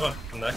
Oh, neck.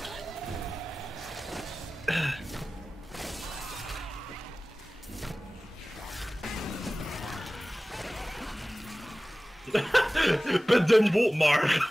Pète de niveau, meurs!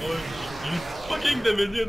oh, j'ai fucking dominé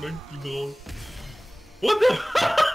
même plus drôle. What the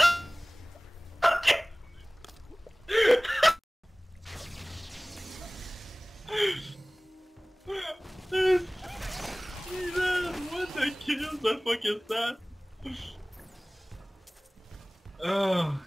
What the kill the fuck is that? Oh.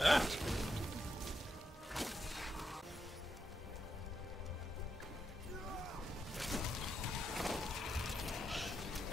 Ah.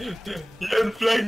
Il y a une flag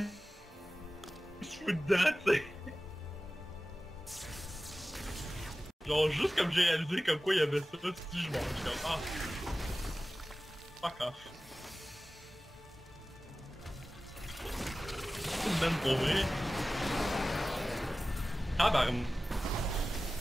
Je peux dedans, tu sais. Genre, juste comme j'ai réalisé comme quoi il y avait ça, si je mange comme ah. Stakkar. Den over. Her bærer den.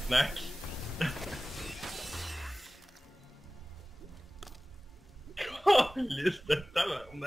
Snack. Lyst dette, men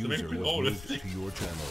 User plus was moved to your channel.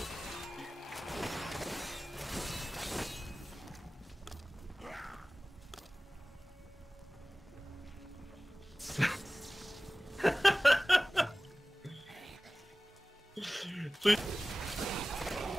Tu sais,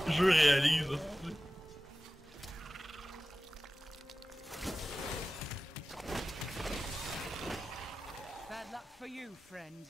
je réalise. Bad luck for you, friend.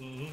Mm.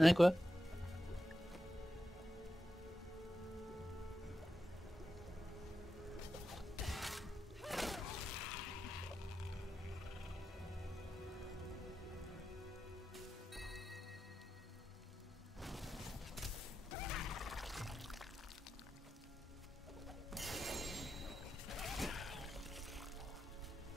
Hein quoi?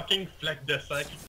Fucking flaque de qui